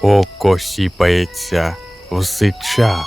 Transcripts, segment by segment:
Око сіпається в сича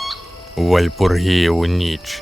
в Вальпургієву ніч.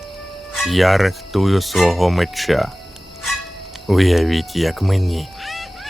Я рихтую свого меча. Уявіть, як мені.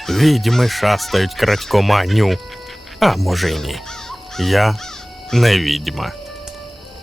Відьми шастають крадькома ню. А може й ні. Я не відьма.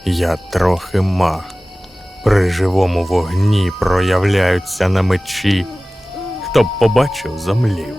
Я трохи маг. При живому вогні проявляються на мечі. Хто б побачив, зомлів.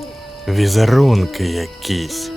Візерунки якісь,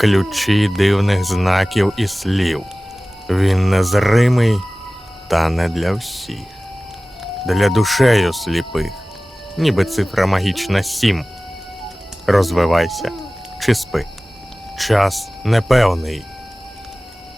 ключі дивних знаків і слів. Він незримий, та не для всіх. Для душею сліпих, ніби цифра магічна сім. Розвивайся чи спи. Час непевний.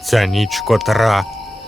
Ця ніч котра,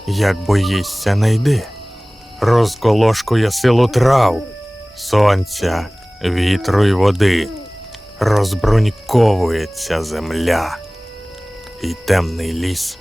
як боїшся, не йде. Розколошкує силу трав, сонця, вітру й води. Розбруньковується земля, і темний ліс,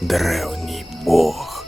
древній Бог.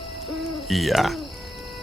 Я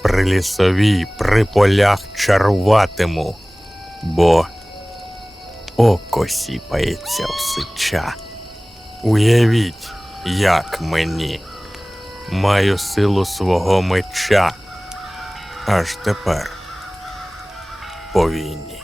при лісовій, при полях чаруватиму, бо око сіпається в сича. Уявіть, як мені. Маю силу свого меча. Аж тепер по війні.